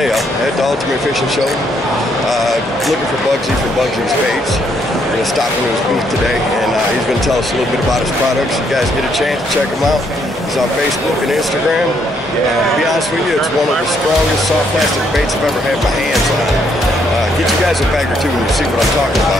Hey, uh, at the Ultimate Fishing Show, uh, looking for Bugsy from Bugsy's Baits. We're going to stop into his booth today, and uh, he's going to tell us a little bit about his products. You guys get a chance to check him out. He's on Facebook and Instagram. To be honest with you, it's one of the strongest soft plastic baits I've ever had my hands on. Uh, get you guys a bag or two and you see what I'm talking about.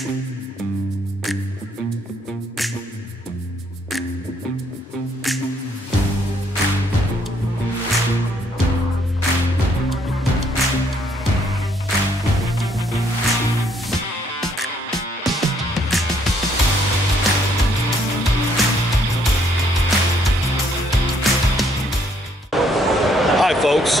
Hi, folks.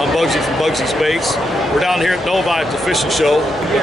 I'm Bugsy from Bugsy's Baits. We're down here at Novi at the fishing show.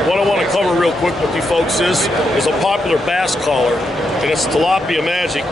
What I want to cover real quick with you folks is is a popular bass collar, and it's Tilapia Magic.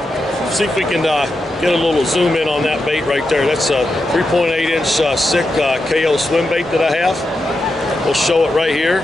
See if we can uh, get a little zoom in on that bait right there. That's a 3.8 inch uh, sick uh, KO swim bait that I have. We'll show it right here.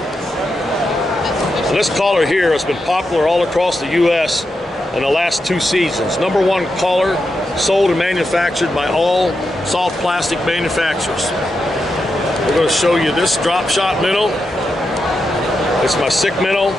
And this collar here has been popular all across the U.S. in the last two seasons. Number one collar sold and manufactured by all soft plastic manufacturers. We're going to show you this drop shot minnow. It's my sick minnow,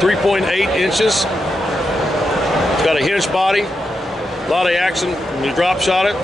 3.8 inches. It's got a hinge body, a lot of action when you drop shot it.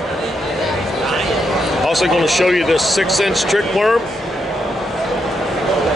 Also going to show you this six inch trick worm.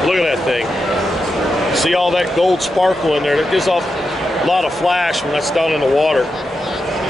Look at that thing. See all that gold sparkle in there? That gives off a lot of flash when that's down in the water.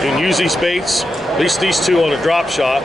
You can use these baits, at least these two on a drop shot.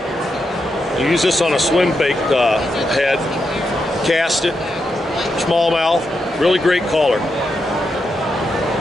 You use this on a swim bait uh, head, cast it, smallmouth, really great collar.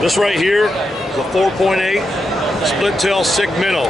This right here is a 4.8 split tail sick minnow.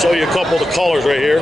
Show you a couple of the colors right here.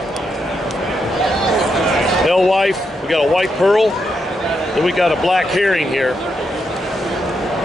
Hell wife, we got a white pearl, then we got a black herring here.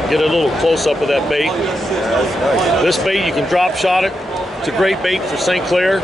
Get a little close up of that bait. This bait, you can drop shot it. It's a great bait for St. Clair.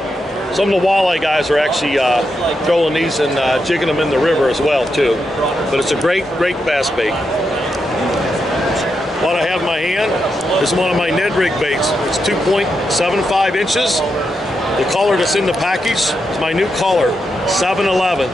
Some of the walleye guys are actually uh, throwing these and uh, jigging them in the river as well too. But it's a great, great bass bait. What I have in my hand is one of my Ned Rig baits. It's 2.75 inches. The color that's in the package is my new color, 711,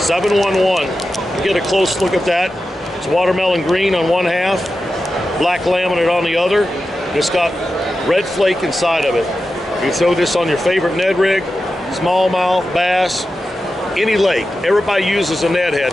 711. You get a close look at that. It's watermelon green on one half, black laminate on the other. It's got red flake inside of it. You throw this on your favorite Ned rig, smallmouth, bass, any lake. Everybody uses a Ned head.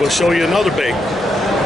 We'll show you another bait.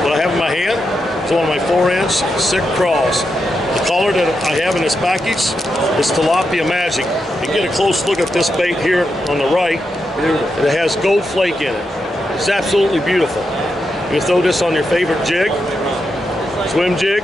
What I have in my hand is one of my four inch sick crawls. The color that I have in this package is Tilapia Magic. You get a close look at this bait here on the right. It has gold flake in it. It's absolutely beautiful. You throw this on your favorite jig, swim jig.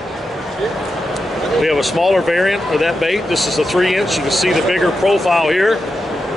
We have a smaller variant of that bait. This is a three inch. You can see the bigger profile here.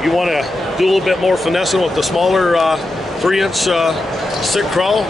You want to do a little bit more finessing with the smaller uh, three inch uh, sick crawl.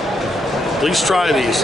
Please try these.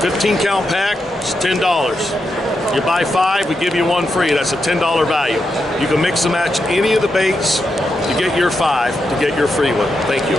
15 count pack, it's $10. You buy five, we give you one free. That's a $10 value. You can mix and match any of the baits to get your five, to get your free one. Thank you.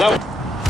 That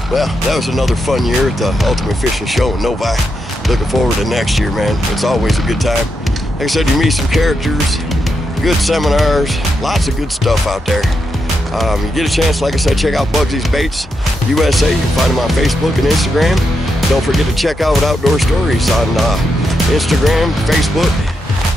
Well, that was another fun year at the Ultimate Fishing Show in Novi. Looking forward to next year, man. It's always a good time. Like I said, you meet some characters, good seminars, lots of good stuff out there. Um, you get a chance, like I said, check out Bugsy's Baits USA. You can find them on Facebook and Instagram. Don't forget to check out Outdoor Stories on uh, Instagram, Facebook,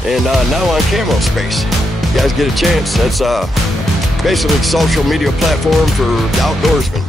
and uh, now on Camo Space. You guys get a chance. That's uh, basically social media platform for outdoorsmen.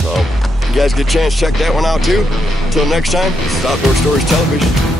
So you guys get a chance, check that one out too. Until next time, this is Outdoor Stories Television.